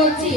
বলছি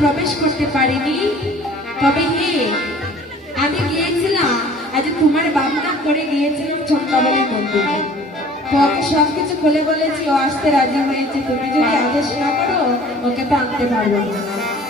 প্রবেশ করতে পারিনি। তবে হে, আমি গিয়েছিলাম, আজ তোমার বাবনা করে গিয়েছিলাম চম্পাবলী মন্দিরে। তো কিছু খুলে বলেছি, ও আসতে রাজি হয়েছে। তুমি যদি আদেশ না করো, ওকে তো আনতে পারব না।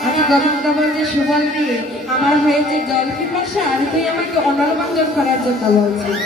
আমি গোবিন্দ বলছে সুবল দি আমার হয়েছে জল পিপাসা আর তুই আমাকে অনলবন্দন করার জন্য বলছিস।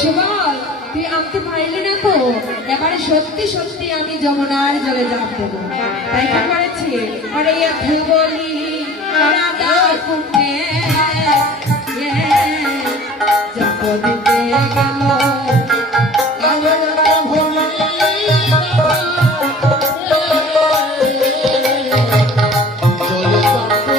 সুবল তুই আনতে পারলি না তো? এবারে সত্যি সত্যি আমি যমুনার জলে যাব তাই কি করেছি? আরে বলি রাধা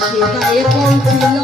গায়ে পৌঁছিল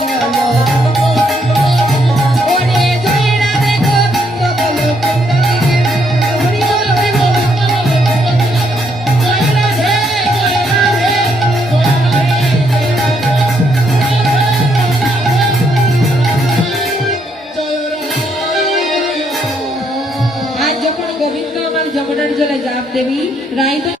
আজ যখন গোবিন্দ আমার